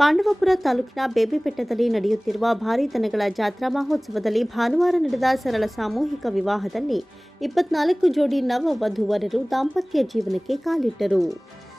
ಪಾಂಡವಪುರ ತಾಲೂಕಿನ ಬೇಬಿಬೆಟ್ಟದಲ್ಲಿ ನಡೆಯುತ್ತಿರುವ ಭಾರಿ ದನಗಳ ಜಾತ್ರಾ ಮಹೋತ್ಸವದಲ್ಲಿ ಭಾನುವಾರ ನಡೆದ ಸರಳ ಸಾಮೂಹಿಕ ವಿವಾಹದಲ್ಲಿ ಇಪ್ಪತ್ನಾಲ್ಕು ಜೋಡಿ ನವ ವಧುವರರು ದಾಂಪತ್ಯ ಜೀವನಕ್ಕೆ ಕಾಲಿಟ್ಟರು.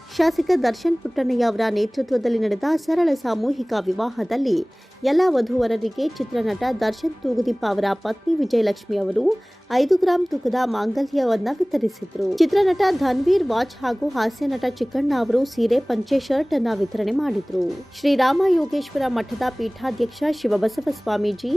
ಶಾಸಕ ದರ್ಶನ್ ಪುಟ್ಟಣ್ಣಯ್ಯ ಅವರ ನೇತೃತ್ವದಲ್ಲಿ ನಡೆದ ಸರಳ ಸಾಮೂಹಿಕ ವಿವಾಹದಲ್ಲಿ ಎಲ್ಲ ವಧುವರರಿಗೆ ಚಿತ್ರನಟ ದರ್ಶನ್ ತೂಗುದೀಪ ಅವರ ಪತ್ನಿ ವಿಜಯಲಕ್ಷ್ಮಿ ಅವರು ಐದು ಗ್ರಾಂ ತೂಕದ ಮಾಂಗಲ್ಯವನ್ನು ವಿತರಿಸಿದರು. ಚಿತ್ರನಟ ಧನ್ವೀರ್ ವಾಚ್ ಹಾಗೂ ಹಾಸ್ಯ ನಟ ಚಿಕ್ಕಣ್ಣ ಅವರು ಸೀರೆ, ಪಂಚೆ ಶರ್ಟ್ ಅನ್ನ ವಿತರಣೆ ಮಾಡಿದರು. ಶ್ರೀರಾಮ ಯೋಗೇಶ್ವರ ಮಠದ ಪೀಠಾಧ್ಯಕ್ಷ ಶಿವಬಸವ ಸ್ವಾಮೀಜಿ,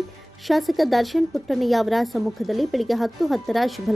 ಶಾಸಕ ದರ್ಶನ್ ಪುಟ್ಟಣ್ಣಯ್ಯ ಅವರ ಸಮ್ಮುಖದಲ್ಲಿ ಬೆಳಿಗ್ಗೆ ಹತ್ತು ಹತ್ತರ ಶುಭ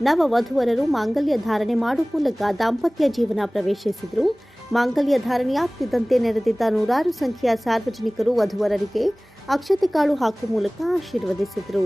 ಲಗ್ನದಲ್ಲಿ ನವ ವಧುವರರು ಮಾಂಗಲ್ಯ ಧಾರಣೆ ಮಾಡುವ ಮೂಲಕ ದಾಂಪತ್ಯ ಜೀವನ ಪ್ರವೇಶಿಸಿದರು. ಮಾಂಗಲ್ಯ ಧಾರಣೆಯಾಗ್ತಿದ್ದಂತೆ ನೆರೆದಿದ್ದ ನೂರಾರು ಸಂಖ್ಯೆಯ ಸಾರ್ವಜನಿಕರು ವಧುವರರಿಗೆ ಅಕ್ಷತೆ ಕಾಳು ಹಾಕುವ ಮೂಲಕ ಆಶೀರ್ವದಿಸಿದರು.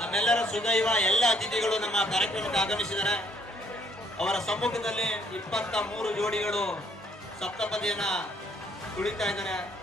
ನಮ್ಮೆಲ್ಲರ ಸುದೈವ ಎಲ್ಲ ಅತಿಥಿಗಳು ನಮ್ಮ ಕಾರ್ಯಕ್ರಮಕ್ಕೆ ಆಗಮಿಸಿದ್ದಾರೆ ಅವರ ಸಮ್ಮುಖದಲ್ಲಿ ಇಪ್ಪತ್ತ ಮೂರು ಜೋಡಿಗಳು ಸಪ್ತಪದಿಯನ್ನ ತುಳಿತಾ ಇದ್ದಾರೆ.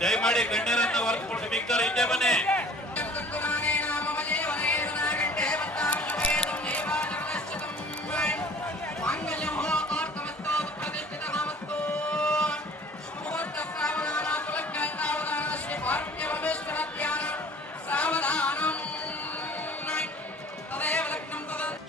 ದಯಮಾಡಿ ಗಣ್ಯರನ್ನ ಹೊರತುಕೊಂಡು ಮಿಕ್ಕರು ಹಿಂದೆ ಬನ್ನಿ.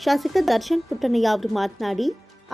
ಶಾಸಕ ದರ್ಶನ್ ಪುಟ್ಟಣ್ಣಯ್ಯ ಅವರು ಮಾತನಾಡಿ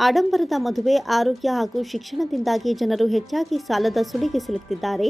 ಆಡಂಬರದ ಮದುವೆ, ಆರೋಗ್ಯ ಹಾಗೂ ಶಿಕ್ಷಣದಿಂದಾಗಿ ಜನರು ಹೆಚ್ಚಾಗಿ ಸಾಲದ ಸುಳಿಗೆ ಸಿಲುಕ್ತಿದ್ದಾರೆ.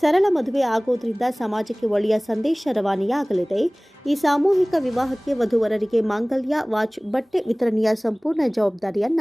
ಸರಳ ಮದುವೆ ಆಗೋದ್ರಿಂದ ಸಮಾಜಕ್ಕೆ ಒಳ್ಳೆಯ ಸಂದೇಶ ರವಾನೆಯಾಗಲಿದೆ. ಈ ಸಾಮೂಹಿಕ ವಿವಾಹಕ್ಕೆ ವಧುವರರಿಗೆ ಮಾಂಗಲ್ಯ, ವಾಚ್, ಬಟ್ಟೆ ವಿತರಣೆಯ ಸಂಪೂರ್ಣ ಜವಾಬ್ದಾರಿಯನ್ನ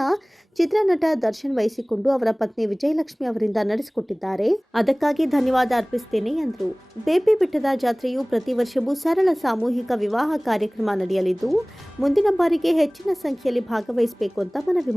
ಚಿತ್ರನಟ ದರ್ಶನ್ ವಹಿಸಿಕೊಂಡು ಅವರ ಪತ್ನಿ ವಿಜಯಲಕ್ಷ್ಮಿ ಅವರಿಂದ ನಡೆಸಿಕೊಟ್ಟಿದ್ದಾರೆ. ಅದಕ್ಕಾಗಿ ಧನ್ಯವಾದ ಅರ್ಪಿಸುತ್ತೇನೆ ಎಂದರು. ಬೇಬಿ ಬೆಟ್ಟದ ಜಾತ್ರೆಯು ಪ್ರತಿ ವರ್ಷವೂ ಸರಳ ಸಾಮೂಹಿಕ ವಿವಾಹ ಕಾರ್ಯಕ್ರಮ ನಡೆಯಲಿದ್ದು, ಮುಂದಿನ ಬಾರಿಗೆ ಹೆಚ್ಚಿನ ಸಂಖ್ಯೆಯಲ್ಲಿ ಭಾಗವಹಿಸಬೇಕು ಅಂತ ಮನವಿ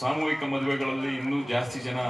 ಸಾಮೂಹಿಕ ಮದುವೆಗಳಲ್ಲಿ ಇನ್ನೂ ಜಾಸ್ತಿ ಜನ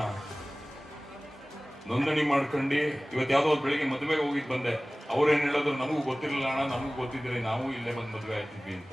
ನೋಂದಣಿ ಮಾಡ್ಕೊಂಡು ಇವತ್ತು ಯಾವುದೋ ಬೆಳಿಗ್ಗೆ ಮದುವೆಗೆ ಹೋಗಿದ್ ಬಂದೆ. ಅವ್ರೇನ್ ಹೇಳಿದ್ರು, ನಮಗೂ ಗೊತ್ತಿರಲಿಲ್ಲ ಅಣ್ಣ, ನಮಗೂ ಗೊತ್ತಿದ್ರೆ, ನಾವು ಇಲ್ಲೇ ಬಂದು ಮದುವೆ ಆಯ್ತಿದ್ವಿ ಅಂತ.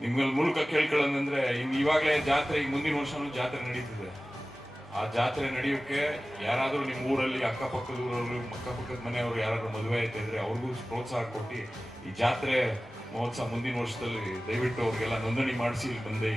ನಿಮ್ಗಳ ಮೂಲಕ ಕೇಳ್ಕೊಳ್ಳೋದಂದ್ರೆ ಇನ್ ಇವಾಗಲೇ ಜಾತ್ರೆ ಈಗ ಮುಂದಿನ ವರ್ಷನೂ ಜಾತ್ರೆ ನಡೀತಿದೆ. ಆ ಜಾತ್ರೆ ನಡೆಯೋಕೆ ಯಾರಾದರೂ ನಿಮ್ಮ ಊರಲ್ಲಿ ಅಕ್ಕಪಕ್ಕದ ಊರವರು, ಅಕ್ಕಪಕ್ಕದ ಮನೆಯವರು ಯಾರಾದ್ರೂ ಮದುವೆ ಆಯ್ತಾ ಇದ್ರೆ ಅವ್ರಿಗೂ ಪ್ರೋತ್ಸಾಹ ಕೊಟ್ಟು ಈ ಜಾತ್ರೆ ಮಹೋತ್ಸವ ಮುಂದಿನ ವರ್ಷದಲ್ಲಿ ದಯವಿಟ್ಟು ಅವ್ರಿಗೆಲ್ಲ ನೋಂದಣಿ ಮಾಡಿಸಿ ಇಲ್ಲಿ ಬಂದು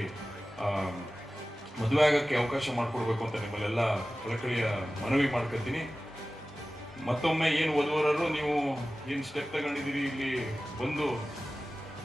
ಮದುವೆ ಆಗೋಕ್ಕೆ ಅವಕಾಶ ಮಾಡಿಕೊಡ್ಬೇಕು ಅಂತ ನಿಮ್ಮಲ್ಲೆಲ್ಲ ಕಳಕಳಿಯ ಮನವಿ ಮಾಡ್ಕೊತೀನಿ. ಮತ್ತೊಮ್ಮೆ ಏನು ವಧುವರರು ನೀವು ಏನು ಸ್ಟೆಪ್ ತಗೊಂಡಿದ್ದೀರಿ ಇಲ್ಲಿ ಬಂದು,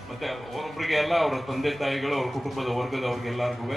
ಮತ್ತೆ ಅವರೊಬ್ಬರಿಗೆ ಎಲ್ಲ ಅವರ ತಂದೆ ತಾಯಿಗಳು, ಅವ್ರ ಕುಟುಂಬದ ವರ್ಗದವ್ರಿಗೆಲ್ಲರಿಗೂ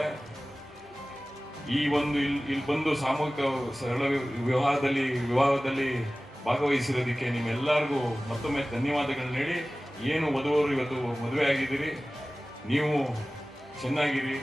ಈ ಒಂದು ಇಲ್ಲಿ ಇಲ್ಲಿ ಬಂದು ಸಾಮೂಹಿಕ ಸರಳ ವಿವಾಹದಲ್ಲಿ ವಿವಾಹದಲ್ಲಿ ಭಾಗವಹಿಸಿರೋದಕ್ಕೆ ನಿಮ್ಮೆಲ್ಲರಿಗೂ ಮತ್ತೊಮ್ಮೆ ಧನ್ಯವಾದಗಳನ್ನ ಹೇಳಿ. ಏನು ವಧುವರು ಇವತ್ತು ಮದುವೆ ಆಗಿದ್ದೀರಿ? ನೀವು ಚೆನ್ನಾಗಿರಿ.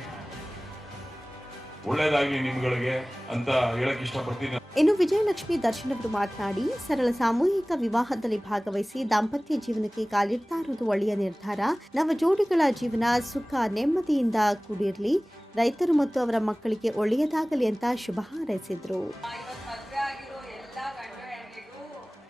ಒಳ್ಳೇದಾಗಿ ನಿಮ್ಗಳಿಗೆ ಅಂತ ಹೇಳಕ್ ಇಷ್ಟಪಡ್ತೀನಿ. ಇನ್ನು ವಿಜಯಲಕ್ಷ್ಮಿ ದರ್ಶನ್ ಅವರು ಮಾತನಾಡಿ, ಸರಳ ಸಾಮೂಹಿಕ ವಿವಾಹದಲ್ಲಿ ಭಾಗವಹಿಸಿ ದಾಂಪತ್ಯ ಜೀವನಕ್ಕೆ ಕಾಲಿಡ್ತಾ ಇರುವುದು ಒಳ್ಳೆಯ ನಿರ್ಧಾರ. ನವ ಜೋಡಿಗಳ ಜೀವನ ಸುಖ, ನೆಮ್ಮದಿಯಿಂದ ಕೂಡಿರಲಿ. ರೈತರು ಮತ್ತು ಅವರ ಮಕ್ಕಳಿಗೆ ಒಳ್ಳೆಯದಾಗಲಿ ಅಂತ ಶುಭ ಹಾರೈಸಿದ್ರು ಇವತ್ತು ಮದುವೆ ಆಗಿರೋ ಎಲ್ಲ ಗಂಡು ಹೆಣ್ಣಿಗೂ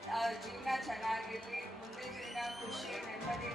ಆ, ಜೀವನ ಚೆನ್ನಾಗಿರ್ಲಿ ಮುಂದೆ ಜೀವನ ಖುಷಿ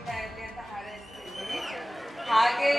ನೆಮ್ಮದಿಯಿಂದ ಇರಲಿ ಅಂತ ಹಾರೈಸ್ತಿದ್ದೀನಿ. ಹಾಗೆ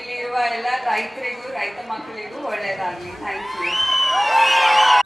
ಇಲ್ಲಿರುವ ಎಲ್ಲ ರೈತರಿಗೂ, ರೈತ ಮಕ್ಕಳಿಗೂ ಒಳ್ಳೇದಾಗಲಿ. ಥ್ಯಾಂಕ್ ಯು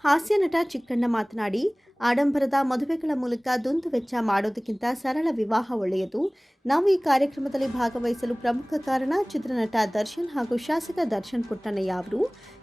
ಹಾಸ್ಯ ನಟ ಚಿಕ್ಕಣ್ಣ ಮಾತನಾಡಿ ಆಡಂಬರದ ಮದುವೆಗಳ ಮೂಲಕ ದುಂದು ವೆಚ್ಚ ಮಾಡೋದಕ್ಕಿಂತ ಸರಳ ವಿವಾಹ ಒಳ್ಳೆಯದು. ನಾವು ಈ ಕಾರ್ಯಕ್ರಮದಲ್ಲಿ ಭಾಗವಹಿಸಲು ಪ್ರಮುಖ ಕಾರಣ ಚಿತ್ರನಟ ದರ್ಶನ್ ಹಾಗೂ ಶಾಸಕ ದರ್ಶನ್ ಪುಟ್ಟಣ್ಣಯ್ಯ ಅವರು.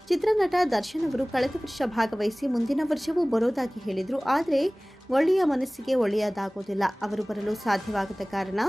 ಚಿತ್ರನಟ ದರ್ಶನ್ ಅವರು ಕಳೆದ ವರ್ಷ ಭಾಗವಹಿಸಿ ಮುಂದಿನ ವರ್ಷವೂ ಬರೋದಾಗಿ ಹೇಳಿದರು. ಆದರೆ ಒಳ್ಳೆಯ ಮನಸ್ಸಿಗೆ ಒಳ್ಳೆಯದಾಗೋದಿಲ್ಲ. ಅವರು ಬರಲು ಸಾಧ್ಯವಾಗದ ಕಾರಣ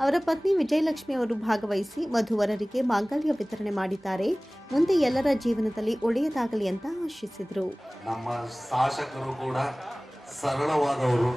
ಅವರ ಪತ್ನಿ ವಿಜಯಲಕ್ಷ್ಮಿ ಅವರು ಭಾಗವಹಿಸಿ ವಧುವರರಿಗೆ ಮಾಂಗಲ್ಯ ವಿತರಣೆ ಮಾಡಿದ್ದಾರೆ. ಮುಂದೆ ಎಲ್ಲರ ಜೀವನದಲ್ಲಿ ಒಳ್ಳೆಯದಾಗಲಿ ಅಂತ ಆಶಿಸಿದರು. ನಮ್ಮ ಶಾಸಕರು ಕೂಡ ಸರಳವಾದವರು.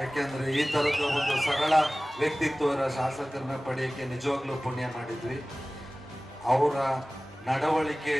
ಯಾಕೆಂದ್ರೆ ಈ ತರದ ಒಂದು ಸರಳ ವ್ಯಕ್ತಿತ್ವರ ಶಾಸಕರನ್ನ ಪಡೆಯಕ್ಕೆ ನಿಜವಾಗ್ಲೂ ಪುಣ್ಯ ಮಾಡಿದ್ವಿ. ಅವರ ನಡವಳಿಕೆ,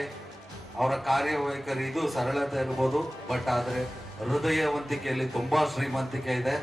ಅವರ ಕಾರ್ಯವೈಖರಿ ಇದು ಸರಳತೆ ಇರ್ಬೋದು. ಬಟ್ ಆದರೆ ಹೃದಯವಂತಿಕೆಯಲ್ಲಿ ತುಂಬಾ ಶ್ರೀಮಂತಿಕೆ ಇದೆ.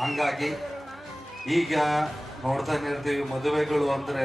ಹಂಗಾಗಿ ಈಗ ನೋಡ್ತಾನೆ ಇರ್ತೀವಿ ಮದುವೆಗಳು ಅಂದ್ರೆ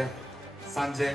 ಸಂಜೆ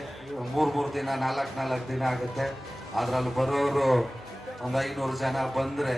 ಮೂರ್ ಮೂರ್ ದಿನ, ನಾಲ್ಕು ನಾಲ್ಕು ದಿನ ಆಗುತ್ತೆ. ಅದ್ರಲ್ಲಿ ಬರೋರು ಒಂದ್ ಐನೂರು ಜನ ಬಂದ್ರೆ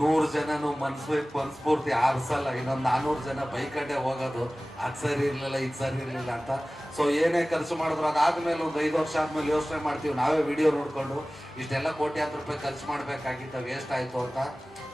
ನೂರು ಜನನು ಮನ್ಸು ಮನ್ಸ್ಫೂರ್ತಿ ಆರ್ಸಲ್ಲ, ಇನ್ನೊಂದ್ ನಾನೂರು ಜನ ಬೈಕಂಡೆ ಹೋಗೋದು, ಅದು ಸರಿ ಇರಲಿಲ್ಲ, ಇದ್ ಸರಿ ಇರಲಿಲ್ಲ ಅಂತ. ಸೊ ಏನೇ ಖರ್ಚು ಮಾಡಿದ್ರು ಅದಾದ್ಮೇಲೆ ಒಂದು ಐದು ವರ್ಷ ಆದ್ಮೇಲೆ ಯೋಚನೆ ಮಾಡ್ತೀವಿ, ನಾವೇ ವಿಡಿಯೋ ನೋಡ್ಕೊಂಡು ಇಷ್ಟೆಲ್ಲ ಕೋಟ್ಯಾಂತರ ರೂಪಾಯಿ ಖರ್ಚು ಮಾಡಬೇಕಾಗಿತ್ತು ವೇಸ್ಟ್ ಆಯ್ತು ಅಂತ.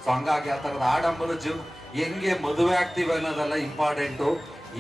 ಸೊ ಹಂಗಾಗಿ ಆ ಥರದ ಆಡಂಬರ ಜೀವ, ಹೆಂಗೆ ಮದುವೆ ಆಗ್ತೀವಿ ಅನ್ನೋದೆಲ್ಲ ಇಂಪಾರ್ಟೆಂಟು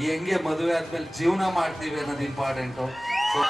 ಹೆಂಗೆ ಮದುವೆ ಆದ್ಮೇಲೆ ಜೀವನ ಮಾಡ್ತೀವಿ ಅನ್ನೋದು ಇಂಪಾರ್ಟೆಂಟು ಸೊ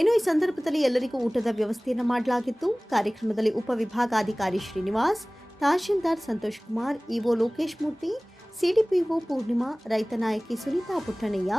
ಇನ್ನು ಈ ಸಂದರ್ಭದಲ್ಲಿ ಎಲ್ಲರಿಗೂ ಊಟದ ವ್ಯವಸ್ಥೆಯನ್ನು ಮಾಡಲಾಗಿತ್ತು. ಕಾರ್ಯಕ್ರಮದಲ್ಲಿ ಉಪವಿಭಾಗಾಧಿಕಾರಿ ಶ್ರೀನಿವಾಸ್, ತಹಶೀಲ್ದಾರ್ ಸಂತೋಷ್ ಕುಮಾರ್, ಇಒ ಲೋಕೇಶ್ ಮೂರ್ತಿ, ಸಿಡಿಪಿಒ ಪೂರ್ಣಿಮಾ, ರೈತ ನಾಯಕಿ ಸುನೀತಾ ಪುಟ್ಟಣಯ್ಯ,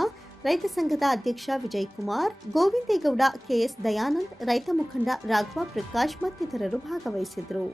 ರೈತ ಸಂಘದ ಅಧ್ಯಕ್ಷ ವಿಜಯ್ ಕುಮಾರ್, ಗೋವಿಂದೇಗೌಡ, ಕೆಎಸ್ ದಯಾನಂದ್, ರೈತ ಮುಖಂಡ ರಾಘವ ಪ್ರಕಾಶ್ ಮತ್ತಿತರರು ಭಾಗವಹಿಸಿದ್ರು